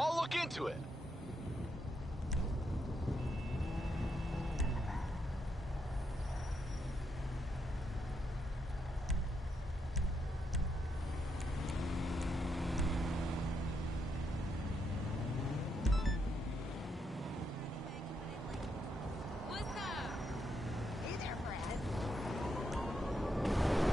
I'll look into it.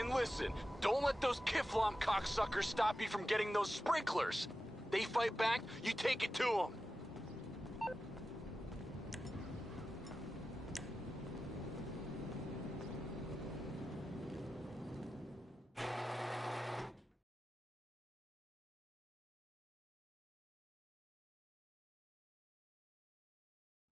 And listen, don't let those Kifflom cocksuckers stop you from getting those sprinklers. They fight back, you take it to them.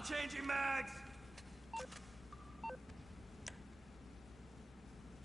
I'm changing mags!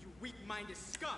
You weak-minded scum!